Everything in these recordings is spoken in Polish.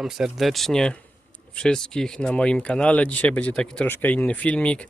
Witam serdecznie wszystkich na moim kanale. Dzisiaj będzie taki troszkę inny filmik,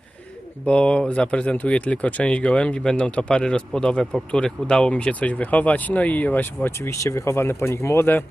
bo zaprezentuję tylko część gołębi. Będą to pary rozpłodowe, po których udało mi się coś wychować. No i oczywiście wychowane po nich młode.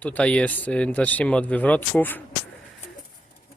Tutaj jest, y, zaczniemy od wywrotków.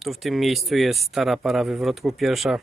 Tu w tym miejscu jest stara para wywrotków. Pierwsza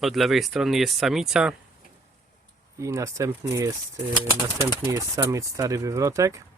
od lewej strony jest samica i następny jest, y, następny jest samiec stary wywrotek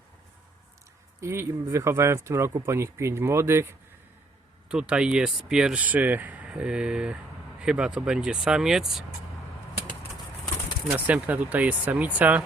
i wychowałem w tym roku po nich 5 młodych. Tutaj jest pierwszy, yy, chyba to będzie samiec. Następna tutaj jest samica.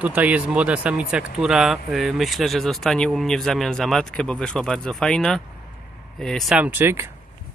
Tutaj jest młoda samica, która yy, myślę, że zostanie u mnie w zamian za matkę, bo wyszła bardzo fajna. Yy, samczyk,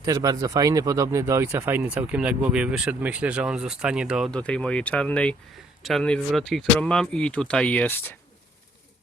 też bardzo fajny, podobny do ojca, fajny całkiem na głowie wyszedł. Myślę, że on zostanie do, do tej mojej czarnej, czarnej wywrotki, którą mam. I tutaj jest,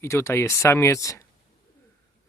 i tutaj jest samiec.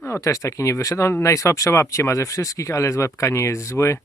No też taki nie wyszedł. On najsłabsze łapcie ma ze wszystkich, ale z łebka nie jest zły.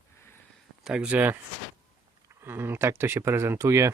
Także mm, tak to się prezentuje.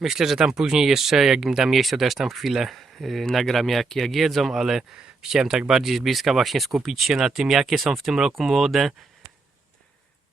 Myślę, że tam później jeszcze jak im dam to też tam chwilę y, nagram jak, jak jedzą, ale chciałem tak bardziej z bliska właśnie skupić się na tym, jakie są w tym roku młode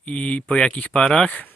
i po jakich parach.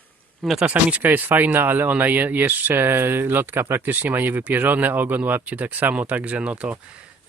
No ta samiczka jest fajna, ale ona je, jeszcze lotka praktycznie ma niewypierzone, ogon łapcie tak samo, także no to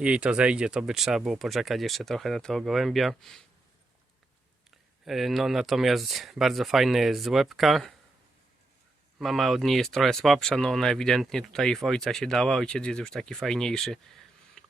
jej to zejdzie, to by trzeba było poczekać jeszcze trochę na tego gołębia. Yy, No natomiast bardzo fajna jest z łebka. Mama od niej jest trochę słabsza, no ona ewidentnie tutaj w ojca się dała, ojciec jest już taki fajniejszy,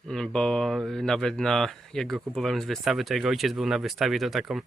mm, bo nawet na, jak go kupowałem z wystawy, to jego ojciec był na wystawie, to taką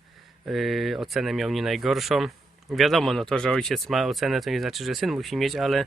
yy, ocenę miał nie najgorszą. Wiadomo, no to, że ojciec ma ocenę, to nie znaczy, że syn musi mieć, ale,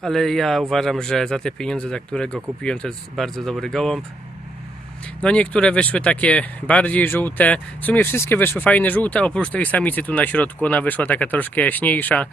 ale ja uważam, że za te pieniądze, za które go kupiłem, to jest bardzo dobry gołąb. No niektóre wyszły takie bardziej żółte. W sumie wszystkie wyszły fajne żółte, oprócz tej samicy tu na środku. Ona wyszła taka troszkę jaśniejsza.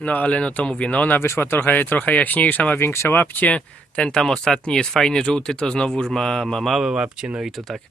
No ale no to mówię, no ona wyszła trochę, trochę jaśniejsza, ma większe łapcie. Ten tam ostatni jest fajny żółty, to znowuż ma, ma małe łapcie, no i to tak.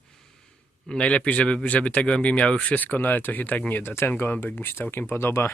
Najlepiej, żeby, żeby te gołębie miały wszystko, no ale to się tak nie da. Ten gołębek mi się całkiem podoba.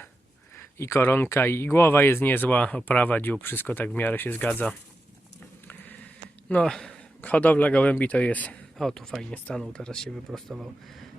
I koronka, i głowa jest niezła, oprawa, dziób, wszystko tak w miarę się zgadza. No, hodowla gołębi to jest... O, tu fajnie stanął, teraz się wyprostował.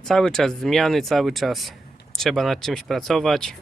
Cały czas zmiany, cały czas trzeba nad czymś pracować.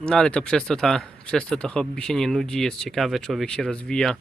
No ale to przez to, ta, przez to to hobby się nie nudzi, jest ciekawe, człowiek się rozwija.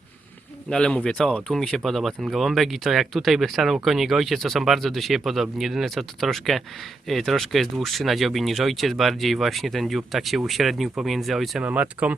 No ale mówię, to o, tu mi się podoba ten gołąbek i to jak tutaj by stanął konik ojciec, to są bardzo do siebie podobni. Jedyne co to troszkę, y, troszkę jest dłuższy na dziobie niż ojciec, bardziej właśnie ten dziób tak się uśrednił pomiędzy ojcem a matką,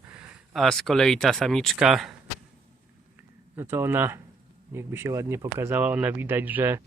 a z kolei ta samiczka, no to ona, jakby się ładnie pokazała, ona widać, że,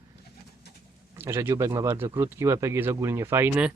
że dzióbek ma bardzo krótki, łepek jest ogólnie fajny.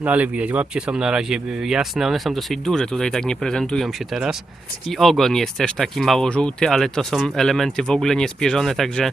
No ale widać, łapcie są na razie y, jasne, one są dosyć duże, tutaj tak nie prezentują się teraz. I ogon jest też taki mało żółty, ale to są elementy w ogóle niespierzone, także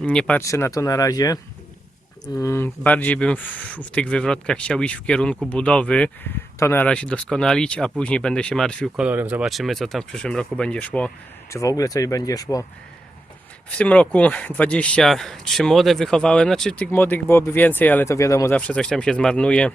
nie patrzę na to na razie. Mm, Bardziej bym w, w tych wywrotkach chciał iść w kierunku budowy, to na razie doskonalić, a później będę się martwił kolorem. Zobaczymy co tam w przyszłym roku będzie szło, czy w ogóle coś będzie szło. W tym roku 23 młode wychowałem, znaczy tych młodych byłoby więcej, ale to wiadomo, zawsze coś tam się zmarnuje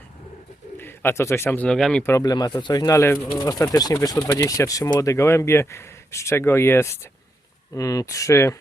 a to coś tam z nogami, problem, a to coś, no ale ostatecznie wyszło 23 młode gołębie, z czego jest 3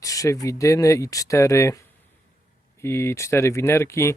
3 widyny i 4 i 4 winerki.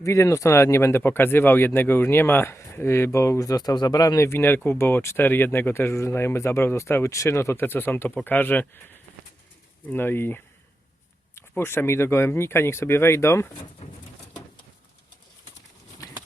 Widynów to nawet nie będę pokazywał, jednego już nie ma, y, bo już został zabrany. Winerków było 4, jednego też już znajomy zabrał, zostały 3, no to te co są to pokażę. No i wpuszczam ich do gołębnika, niech sobie wejdą.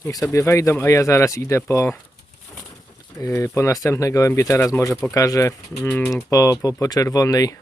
Niech sobie wejdą, a ja zaraz idę po, yy, po następne gołębie. Teraz może pokażę mm, po, po, po czerwonej,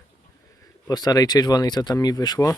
po starej czerwonej, co tam mi wyszło.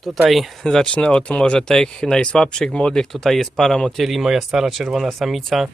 Tutaj zacznę od może tych najsłabszych młodych. Tutaj jest para motyli, moja stara czerwona samica,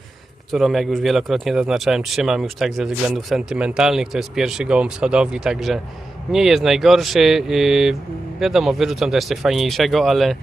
którą jak już wielokrotnie zaznaczałem, trzymam już tak ze względów sentymentalnych. To jest pierwszy gołąb z hodowli, także nie jest najgorszy. Yy, wiadomo, wyrzucą też coś fajniejszego, ale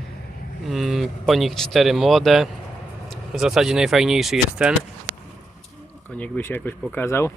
po nich cztery młode. W zasadzie najfajniejszy jest ten. Konik by się jakoś pokazał.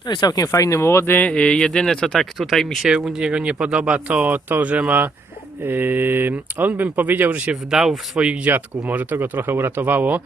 To jest całkiem fajny młody. Y, Jedyne co tak tutaj mi się u niego nie podoba to to, że ma yy, on bym powiedział, że się wdał w swoich dziadków. Może to go trochę uratowało.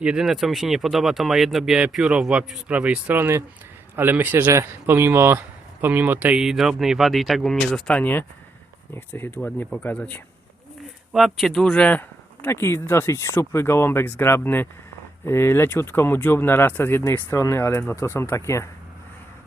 Jedyne co mi się nie podoba to ma jedno białe pióro w łapciu z prawej strony, ale myślę, że pomimo, pomimo tej drobnej wady i tak u mnie zostanie. Nie chcę się tu ładnie pokazać. Łapcie duże, taki dosyć szczupły gołąbek zgrabny. Yy, Leciutko mu dziób narasta z jednej strony, ale no to są takie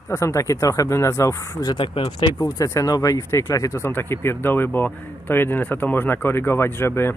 to są takie trochę bym nazwał, że tak powiem, w tej półce cenowej i w tej klasie to są takie pierdoły, bo to jedyne co to można korygować, żeby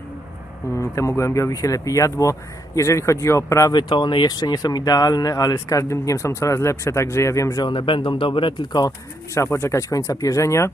mm, temu głębiowi się lepiej jadło. Jeżeli chodzi o prawy, to one jeszcze nie są idealne, ale z każdym dniem są coraz lepsze, także ja wiem, że one będą dobre, tylko trzeba poczekać końca pierzenia.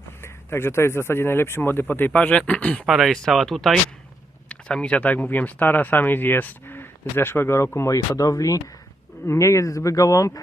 Także to jest w zasadzie najlepszy młody po tej parze. Para jest cała tutaj. Samica, tak jak mówiłem, stara. Samiec jest z zeszłego roku mojej hodowli. Nie jest zły gołąb.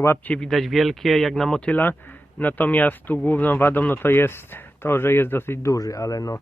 Łapcie widać wielkie, jak na motyla. Natomiast tu główną wadą no to jest to, że jest dosyć duży, ale no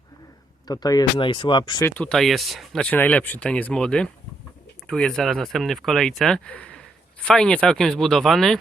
to to jest najsłabszy. Tutaj jest, znaczy najlepszy, ten jest młody. Tu jest zaraz następny w kolejce. Fajnie całkiem zbudowany.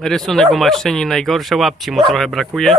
Rysunek umaszczenie najgorsze, łapci mu trochę brakuje.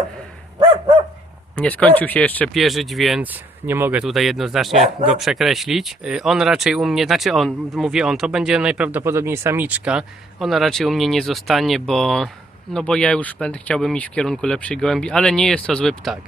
Nie skończył się jeszcze pierzyć, więc nie mogę tutaj jednoznacznie go przekreślić. Y, On raczej u mnie, znaczy on, mówię on, to będzie najprawdopodobniej samiczka. Ona raczej u mnie nie zostanie, bo no bo ja już będę chciałbym iść w kierunku lepszej gołębi, ale nie jest to zły ptak.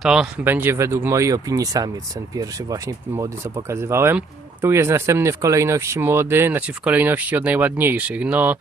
To będzie według mojej opinii samiec, ten pierwszy właśnie młody, co pokazywałem. Tu jest następny w kolejności młody, znaczy w kolejności od najładniejszych. No,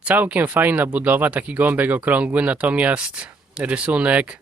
całkiem fajna budowa, taki gąbek okrągły, natomiast rysunek,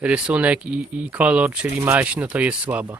rysunek i, i kolor, czyli maść, no to jest słaba.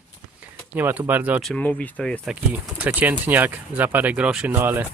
Nie ma tu bardzo o czym mówić, to jest taki przeciętniak za parę groszy, no ale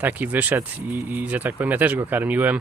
taki wyszedł i, i że tak powiem, ja też go karmiłem.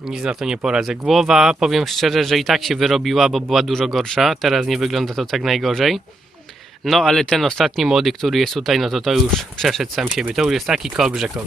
Nic na to nie poradzę. Głowa, powiem szczerze, że i tak się wyrobiła, bo była dużo gorsza. Teraz nie wygląda to tak najgorzej. No ale ten ostatni młody, który jest tutaj, no to to już przeszedł sam siebie. To już jest taki kok, że kok.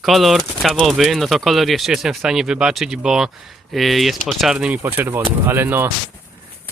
Kolor kawowy, no to kolor jeszcze jestem w stanie wybaczyć, bo jest po czarnym i po czerwonym, ale no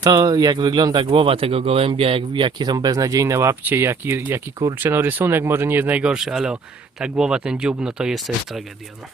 to jak wygląda głowa tego gołębia, jak, jakie są beznadziejne łapcie, jaki, jaki kurczę, no rysunek może nie jest najgorszy, ale o, ta głowa, ten dziób, no to jest, to jest tragedia. No.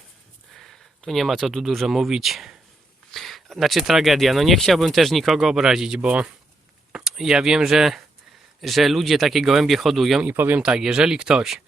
Tu nie ma co tu dużo mówić. Znaczy tragedia, no nie chciałbym też nikogo obrazić, bo ja wiem, że, że ludzie takie gołębie hodują i powiem tak, jeżeli ktoś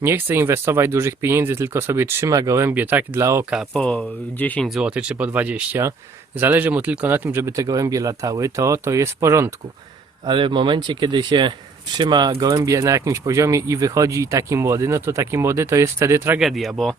nie chce inwestować dużych pieniędzy, tylko sobie trzyma gołębie tak dla oka po 10 zł czy po 20, zależy mu tylko na tym, żeby te gołębie latały, to to jest w porządku. Ale w momencie, kiedy się trzyma gołębie na jakimś poziomie i wychodzi taki młody, no to taki młody to jest wtedy tragedia, bo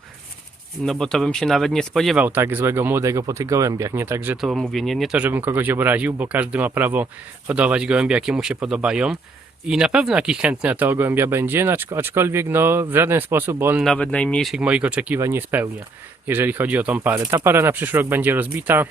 no bo to bym się nawet nie spodziewał tak złego młodego po tych gołębiach. Nie tak, że to mówię, nie, nie to, żebym kogoś obraził, bo każdy ma prawo hodować gołębie, jakie mu się podobają. I na pewno jakiś chętny na tego gołębia będzie, acz- aczkolwiek no, w żaden sposób, on nawet najmniejszych moich oczekiwań nie spełnia, jeżeli chodzi o tą parę. Ta para na przyszły rok będzie rozbita,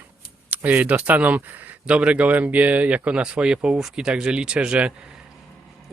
yy, dostaną dobre gołębie jako na swoje połówki, także liczę, że,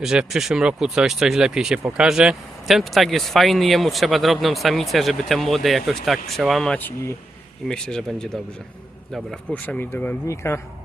że w przyszłym roku coś, coś lepiej się pokaże. Ten ptak jest fajny, jemu trzeba drobną samicę, żeby te młode jakoś tak przełamać i, i myślę, że będzie dobrze. Dobra, wpuszczam ich do gołębnika.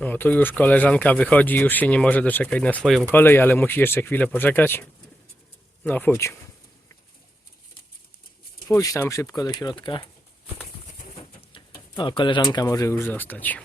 O, tu już koleżanka wychodzi, już się nie może doczekać na swoją kolej, ale musi jeszcze chwilę poczekać. No, fuć. Fuć tam szybko do środka. O, koleżanka może już zostać.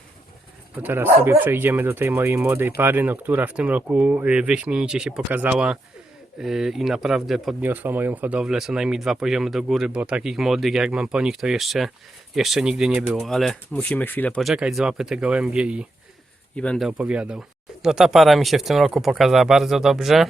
To teraz sobie przejdziemy do tej mojej młodej pary, no, która w tym roku y, wyśmienicie się pokazała y, i naprawdę podniosła moją hodowlę co najmniej dwa poziomy do góry, bo takich młodych jak mam po nich to jeszcze, jeszcze nigdy nie było, ale musimy chwilę poczekać, złapę te gołębie i, i będę opowiadał. No ta para mi się w tym roku pokazała bardzo dobrze.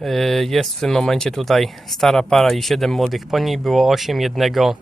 Yy, Jest w tym momencie tutaj stara para i 7 młodych po niej. Było 8, jednego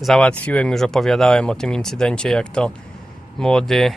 załatwiłem, już opowiadałem o tym incydencie, jak to młody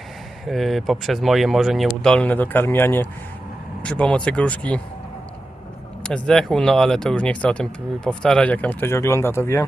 yy, poprzez moje może nieudolne dokarmianie przy pomocy gruszki zdechł, no ale to już nie chcę o tym powtarzać, jak tam ktoś ogląda to wie.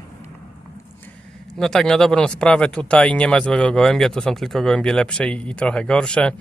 No tak, na dobrą sprawę tutaj nie ma złego gołębia, tu są tylko gołębie lepsze i, i trochę gorsze.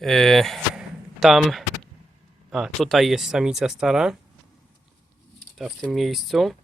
Yy, tam, a tutaj jest samica stara, ta w tym miejscu,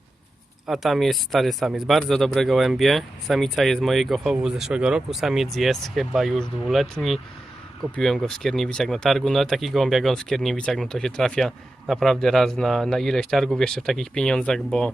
a tam jest stary samiec. Bardzo dobre gołębie. Samica jest mojego chowu z zeszłego roku, samiec jest chyba już dwuletni. Kupiłem go w Skierniewicach na targu, no ale taki gołąb jak on w Skierniewicach, no to się trafia naprawdę raz na, na ileś targów, jeszcze w takich pieniądzach, bo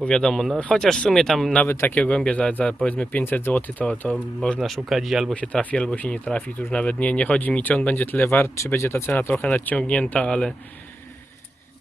Bo wiadomo, no chociaż w sumie tam nawet takiego gołębia za, za powiedzmy 500 zł to, to można szukać i albo się trafi, albo się nie trafi. Tu już nawet nie, nie chodzi mi, czy on będzie tyle wart, czy będzie ta cena trochę nadciągnięta, ale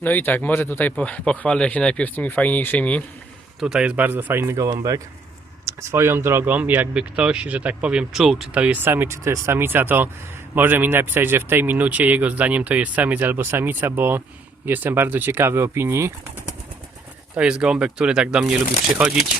no i tak, może tutaj po, pochwalę się najpierw z tymi fajniejszymi. Tutaj jest bardzo fajny gołąbek. Swoją drogą, jakby ktoś, że tak powiem, czuł, czy to jest samiec, czy to jest samica, to może mi napisać, że w tej minucie jego zdaniem to jest samiec albo samica, bo jestem bardzo ciekawy opinii. To jest gołąbek, który tak do mnie lubi przychodzić.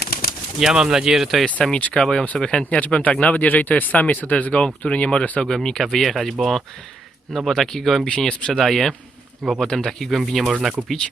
Ja mam nadzieję, że to jest samiczka, bo ją sobie chętnie, ja czy powiem tak, nawet jeżeli to jest samiec, to to jest gołąb, który nie może z tego gołębnika wyjechać, bo no bo takich gołębi się nie sprzedaje, bo potem takich gołębi nie można kupić.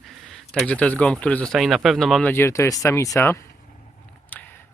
Także to jest gołąb, który zostanie na pewno, mam nadzieję, że to jest samica.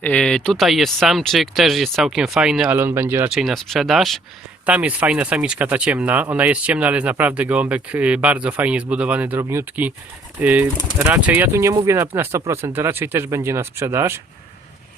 Yy, tutaj jest samczyk, też jest całkiem fajny, ale on będzie raczej na sprzedaż. Tam jest fajna samiczka, ta ciemna. Ona jest ciemna, ale jest naprawdę gołąbek yy, bardzo fajnie zbudowany, drobniutki. Yy, raczej, ja tu nie mówię na, na 100%, raczej też będzie na sprzedaż.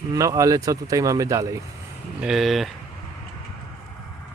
No ale co tutaj mamy dalej?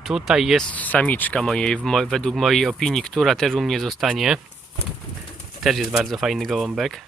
Tutaj jest samiczka mojej, według mojej opinii, która też u mnie zostanie. Też jest bardzo fajny gołąbek.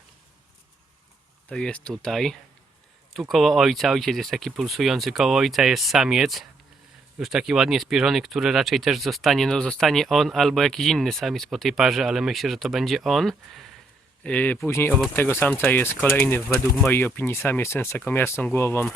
To jest tutaj. Tu koło ojca, ojciec jest taki pulsujący, koło ojca jest samiec. Już taki ładnie spierzony, który raczej też zostanie, no zostanie on albo jakiś inny samiec po tej parze, ale myślę, że to będzie on. Yy, Później obok tego samca jest kolejny, według mojej opinii, samiec ten z taką jasną głową.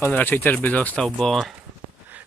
On raczej też by został, bo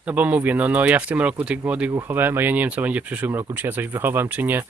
no bo mówię, no, no ja w tym roku tych młodych wychowałem, a ja nie wiem co będzie w przyszłym roku, czy ja coś wychowam, czy nie.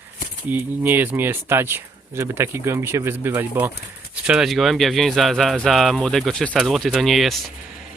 I nie jest mnie stać, żeby takich gołębi się wyzbywać, bo sprzedać gołębia, wziąć za, za, za młodego 300 zł to nie jest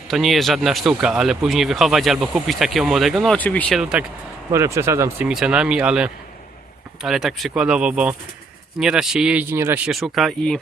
to nie jest żadna sztuka, ale później wychować albo kupić takiego młodego, no oczywiście tu tak może przesadzam z tymi cenami, ale ale tak przykładowo, bo nieraz się jeździ, nieraz się szuka i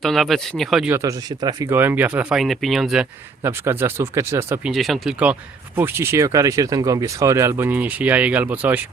to nawet nie chodzi o to, że się trafi gołębia za fajne pieniądze, na przykład za stówkę czy za 150, tylko wpuści się i okaże się, że ten gołąb jest chory, albo nie niesie jajek, albo coś.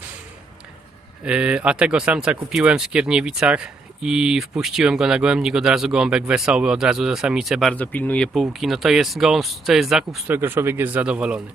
Yy, A tego samca kupiłem w Skierniewicach i wpuściłem go na gołębnik, od razu gołąbek wesoły, od razu za samicę, bardzo pilnuje półki. No to jest gołąb, to jest zakup, z którego człowiek jest zadowolony.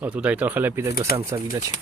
O tutaj trochę lepiej tego samca widać.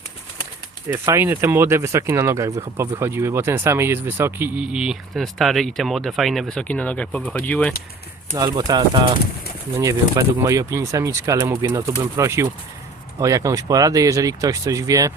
Yy, Fajne te młode wysokie na nogach wycho- powychodziły, bo ten samy jest wysoki i, i ten stary i te młode fajne wysokie na nogach powychodziły. No albo ta, ta, no nie wiem, według mojej opinii samiczka, ale mówię, no to bym prosił o jakąś poradę, jeżeli ktoś coś wie.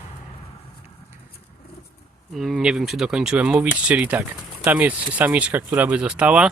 Nie wiem, czy dokończyłem mówić, czyli tak. Tam jest samiczka, która by została.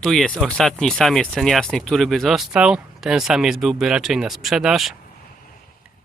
Tu jest ostatni samiec, ten jasny, który by został. Ten samiec byłby raczej na sprzedaż.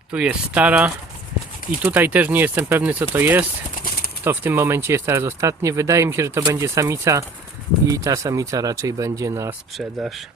Tu jest stara. I tutaj też nie jestem pewny, co to jest. To w tym momencie jest teraz ostatnie. Wydaje mi się, że to będzie samica. I ta samica raczej będzie na sprzedaż.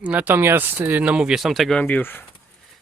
Natomiast, y, no mówię, są te gołębie już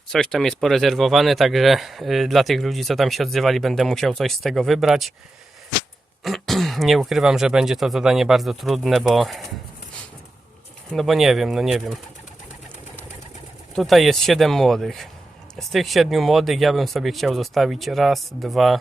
coś tam jest porezerwowane, także y, dla tych ludzi, co tam się odzywali, będę musiał coś z tego wybrać. nie ukrywam, że będzie to zadanie bardzo trudne, bo no bo nie wiem, no nie wiem. Tutaj jest 7 młodych. Z tych 7 młodych ja bym sobie chciał zostawić raz, dwa,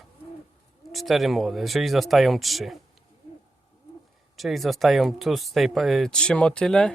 cztery młode, czyli zostają 3. Czyli zostają tu z tej y, trzy motyle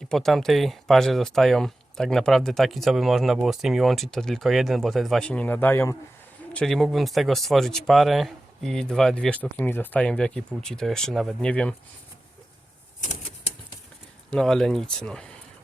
i po tamtej parze zostają tak naprawdę taki, co by można było z tymi łączyć, to tylko jeden, bo te dwa się nie nadają. Czyli mógłbym z tego stworzyć parę i dwa, dwie sztuki mi zostają w jakiej płci, to jeszcze nawet nie wiem. No ale nic, no.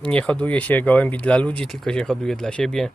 Nie hoduje się gołębi dla ludzi, tylko się hoduje dla siebie.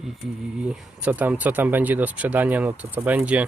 I, i, i co, tam, co tam będzie do sprzedania, no to co będzie.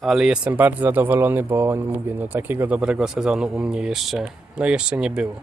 Ale jestem bardzo zadowolony, bo mówię, no takiego dobrego sezonu u mnie jeszcze, no jeszcze nie było.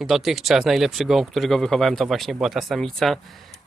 Dotychczas najlepszy gołąb, którego wychowałem, to właśnie była ta samica.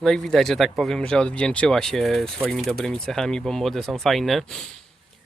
No i widać, że tak powiem, że odwdzięczyła się swoimi dobrymi cechami, bo młode są fajne.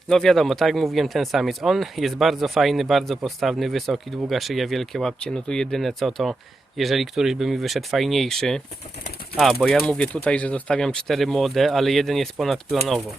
No wiadomo, tak jak mówiłem, ten samiec, on jest bardzo fajny, bardzo postawny, wysoki, długa szyja, wielkie łapcie. No tu jedyne co to, jeżeli któryś by mi wyszedł fajniejszy. A, bo ja mówię tutaj, że zostawiam cztery młode, ale jeden jest ponadplanowo.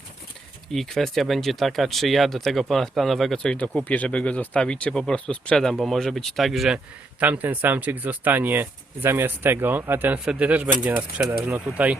I kwestia będzie taka, czy ja do tego ponadplanowego coś dokupię, żeby go zostawić, czy po prostu sprzedam, bo może być tak, że tamten samczyk zostanie zamiast tego, a ten wtedy też będzie na sprzedaż. No tutaj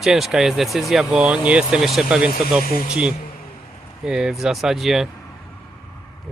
ciężka jest decyzja, bo nie jestem jeszcze pewien co do płci Yy, w zasadzie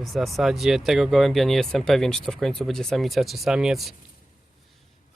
w zasadzie tego gołębia nie jestem pewien, czy to w końcu będzie samica, czy samiec.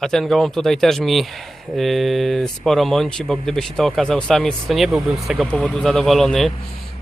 A ten gołąb tutaj też mi yy, sporo mąci, bo gdyby się to okazał samiec, to nie byłbym z tego powodu zadowolony,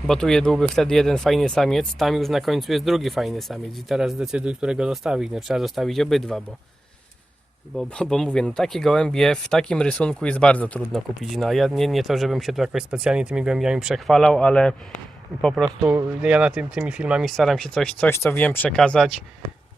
bo tu byłby wtedy jeden fajny samiec, tam już na końcu jest drugi fajny samiec i teraz zdecyduj, którego zostawić. No, trzeba zostawić obydwa, bo, bo, bo, bo mówię, no takie gołębie w takim rysunku jest bardzo trudno kupić. No, ja nie, nie to, żebym się tu jakoś specjalnie tymi gołębiami przechwalał, ale po prostu ja na tym, tymi filmami staram się coś, coś, co wiem przekazać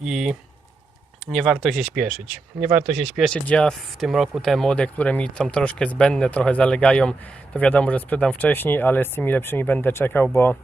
i nie warto się śpieszyć. Nie warto się śpieszyć. Ja w tym roku te młode, które mi są troszkę zbędne, trochę zalegają, to wiadomo, że sprzedam wcześniej, ale z tymi lepszymi będę czekał, bo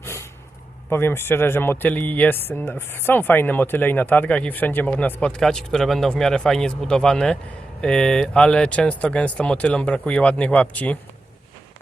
powiem szczerze, że motyli jest, są fajne motyle i na targach i wszędzie można spotkać, które będą w miarę fajnie zbudowane, yy, ale często gęsto motylom brakuje ładnych łapci.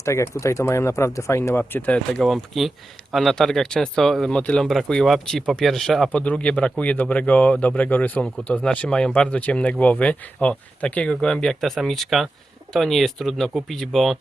Tak jak tutaj to mają naprawdę fajne łapcie te, te gołąbki, a na targach często motylom brakuje łapci po pierwsze, a po drugie brakuje dobrego, dobrego rysunku, to znaczy mają bardzo ciemne głowy. O, takiego gołębia jak ta samiczka to nie jest trudno kupić, bo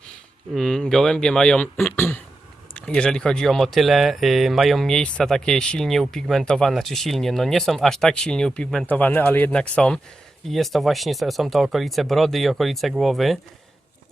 mm, gołębie mają jeżeli chodzi o motyle, y, mają miejsca takie silnie upigmentowane, czy silnie, no nie są aż tak silnie upigmentowane, ale jednak są. I jest to właśnie, są to okolice brody i okolice głowy.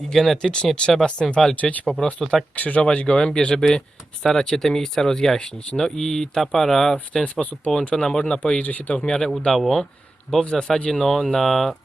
I genetycznie trzeba z tym walczyć, po prostu tak krzyżować gołębie, żeby starać się te miejsca rozjaśnić. No i ta para w ten sposób połączona, można powiedzieć, że się to w miarę udało, bo w zasadzie no na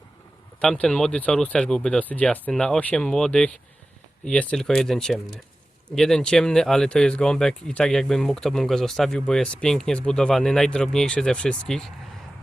tamten młody corus też byłby dosyć jasny. Na 8 młodych jest tylko jeden ciemny. Jeden ciemny, ale to jest gąbek i tak jakbym mógł, to bym go zostawił, bo jest pięknie zbudowany, najdrobniejszy ze wszystkich,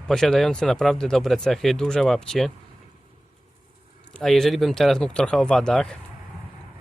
posiadający naprawdę dobre cechy, duże łapcie. A jeżeli bym teraz mógł trochę o wadach,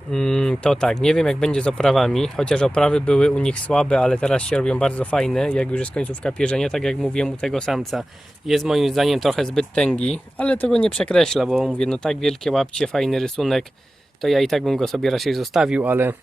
mm, to tak, nie wiem jak będzie z oprawami, chociaż oprawy były u nich słabe, ale teraz się robią bardzo fajne, jak już jest końcówka pierzenia, tak jak mówiłem u tego samca. Jest moim zdaniem trochę zbyt tęgi, ale tego nie przekreśla, bo mówię, no tak wielkie łapcie, fajny rysunek, to ja i tak bym go sobie raczej zostawił, ale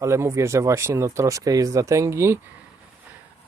ale mówię, że właśnie no troszkę jest zatęgi.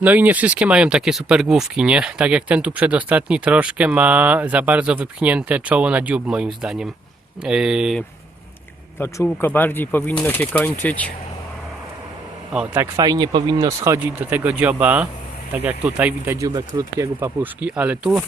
No i nie wszystkie mają takie super główki, nie? Tak jak ten tu przedostatni troszkę ma za bardzo wypchnięte czoło na dziób moim zdaniem. Yy, to czółko bardziej powinno się kończyć. O, tak fajnie powinno schodzić do tego dzioba. Tak jak tutaj widać dziubek krótki jak u papuszki, ale tu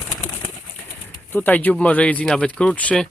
tutaj dziób może jest i nawet krótszy.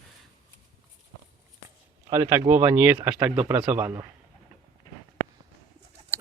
Ale ta głowa nie jest aż tak dopracowana.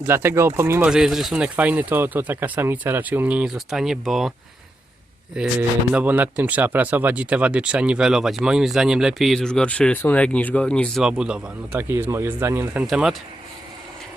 Dlatego pomimo, że jest rysunek fajny, to, to taka samica raczej u mnie nie zostanie, bo yy, no bo nad tym trzeba pracować i te wady trzeba niwelować. Moim zdaniem lepiej jest już gorszy rysunek niż, go, niż zła budowa. No takie jest moje zdanie na ten temat.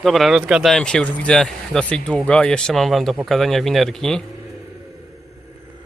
Dobra, rozgadałem się już widzę dosyć długo, jeszcze mam wam do pokazania winerki.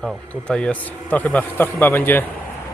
O, tutaj jest. To chyba, to chyba będzie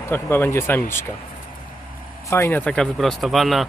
to chyba będzie samiczka. Fajna, taka wyprostowana.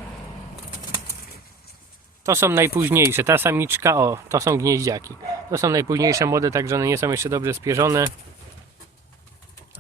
To są najpóźniejsze. Ta samiczka, o, to są gnieździaki. To są najpóźniejsze młode, także one nie są jeszcze dobrze spierzone.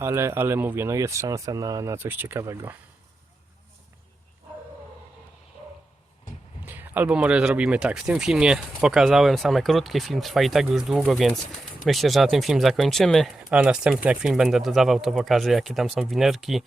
Ale, ale mówię, no jest szansa na, na coś ciekawego. Albo może zrobimy tak. W tym filmie pokazałem same krótkie. Film trwa i tak już długo, więc myślę, że na tym film zakończymy. A następny, jak film będę dodawał, to pokażę, jakie tam są winerki.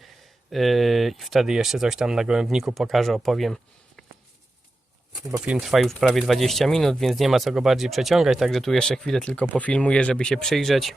Yy, I wtedy jeszcze coś tam na gołębniku pokażę, opowiem bo film trwa już prawie 20 minut, więc nie ma co go bardziej przeciągać, także tu jeszcze chwilę tylko pofilmuję, żeby się przyjrzeć.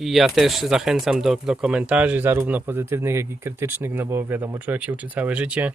I ja też zachęcam do, do komentarzy, zarówno pozytywnych, jak i krytycznych, no bo wiadomo, człowiek się uczy całe życie.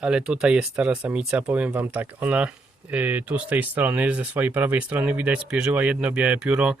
Ale tutaj jest stara samica, powiem Wam tak, ona y, tu z tej strony, ze swojej prawej strony widać spierzyła jedno białe pióro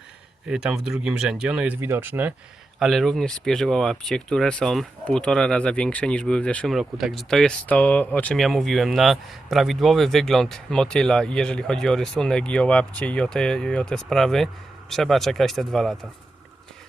y, tam w drugim rzędzie, ono jest widoczne ale również spierzyła łapcie, które są półtora raza większe niż były w zeszłym roku. Także to jest to, o czym ja mówiłem. Na prawidłowy wygląd motyla, jeżeli chodzi o rysunek i o łapcie i o te, i o te sprawy, trzeba czekać te dwa lata.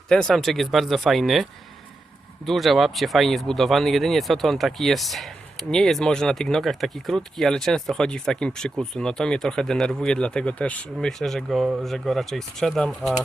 Ten samczyk jest bardzo fajny. Duże łapcie, fajnie zbudowany. Jedynie co to on taki jest. Nie jest może na tych nogach taki krótki, ale często chodzi w takim przykucu. No to mnie trochę denerwuje, dlatego też myślę, że go, że go raczej sprzedam, a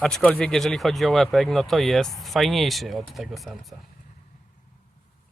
Aczkolwiek jeżeli chodzi o łepek, no to jest fajniejszy od tego samca.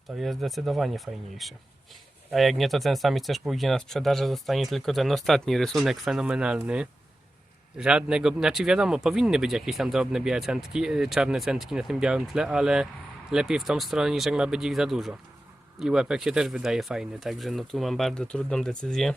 To jest zdecydowanie fajniejszy. A jak nie, to ten samiec też pójdzie na sprzedaż, zostanie tylko ten ostatni rysunek fenomenalny. Żadnego, znaczy wiadomo, powinny być jakieś tam drobne białe centki, yy, czarne centki na tym białym tle, ale lepiej w tą stronę niż jak ma być ich za dużo. I łepek się też wydaje fajny, także no tu mam bardzo trudną decyzję.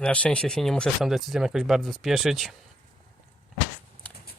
Na szczęście się nie muszę z tą decyzją jakoś bardzo spieszyć.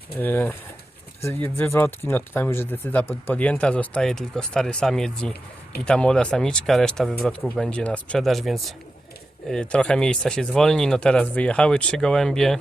Yy, wywrotki, no to tam już jest decyzja podjęta, zostaje tylko stary samiec i, i ta młoda samiczka, reszta wywrotków będzie na sprzedaż, więc y, trochę miejsca się zwolni. No teraz wyjechały trzy gołębie.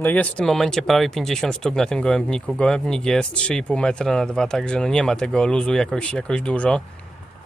No jest w tym momencie prawie 50 sztuk na tym gołębniku. Gołębnik jest 3,5 metra na 2, także no nie ma tego luzu jakoś, jakoś dużo.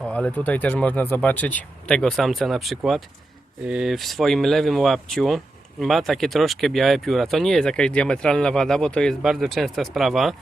O, ale tutaj też można zobaczyć tego samca na przykład. Yy, w swoim lewym łapciu ma takie troszkę białe pióra. To nie jest jakaś diametralna wada, bo to jest bardzo częsta sprawa.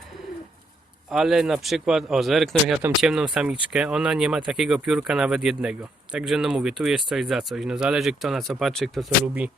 Ale na przykład, o, zerknąć na tą ciemną samiczkę, ona nie ma takiego piórka nawet jednego. Także no mówię, tu jest coś za coś. No zależy kto na co patrzy, kto co lubi.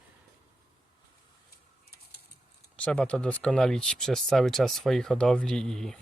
Trzeba to doskonalić przez cały czas swojej hodowli i,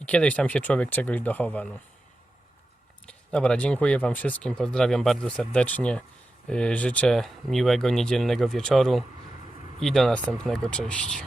i kiedyś tam się człowiek czegoś dochowa. No. Dobra, dziękuję Wam wszystkim, pozdrawiam bardzo serdecznie. Yy, Życzę miłego niedzielnego wieczoru i do następnego. Cześć.